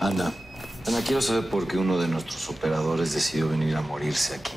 Ana, Ana, quiero saber por qué uno de nuestros operadores decidió venir a morirse aquí.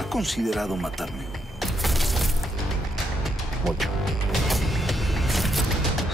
¿Ha considerado matarme? Mucho.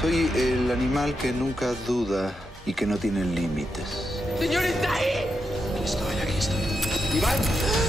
Soy el animal que nunca duda y que no tiene límites. ¡Señor, está ahí! Aquí estoy, aquí estoy. ¡Iván!